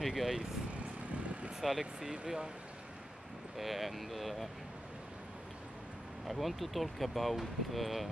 Hey guys, it's Alex Silvia and uh, I want to talk about uh,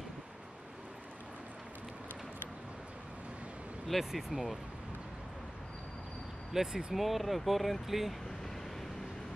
less is more. Less is more uh, currently.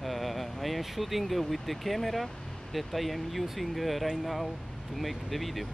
Uh, I am shooting with the camera that I am using uh, right now to make the video.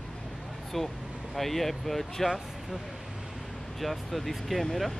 So I have uh, just just this camera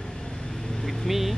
with me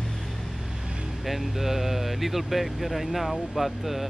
and a little bag right now but uh,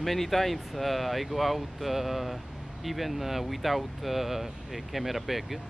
many times uh, I go out uh, even uh, without uh, a camera bag.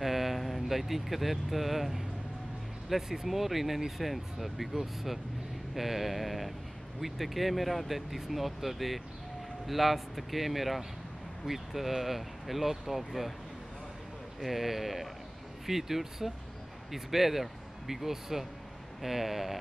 And I think that uh, less is more in any sense uh, because uh, uh, with the camera that is not uh, the last camera with uh, a lot of uh, uh, features is better because uh, uh,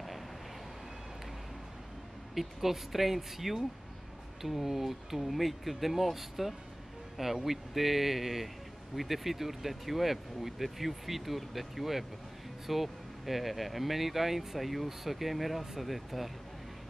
it constrains you to to make the most uh, with the with the feature that you have with the few feature that you have. So uh, many times I use cameras that are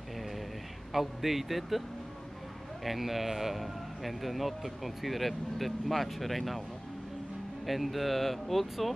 uh, outdated and uh, and not considered that much right now and uh, also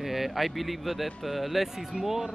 uh, I believe that less is more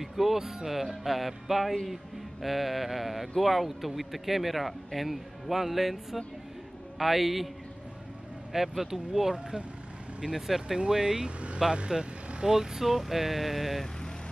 because uh, uh, by uh, go out with the camera and one lens I have to work in a certain way but uh, also uh,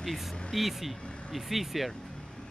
it's easy it's easier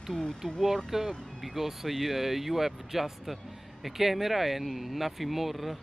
to, to work because uh, you, have just a camera and nothing more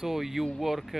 so you work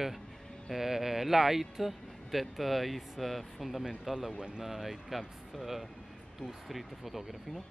light that uh, is uh, fundamental when uh, it comes to street photography no?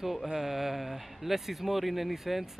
so less is more in any sense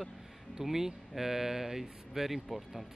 to me is very important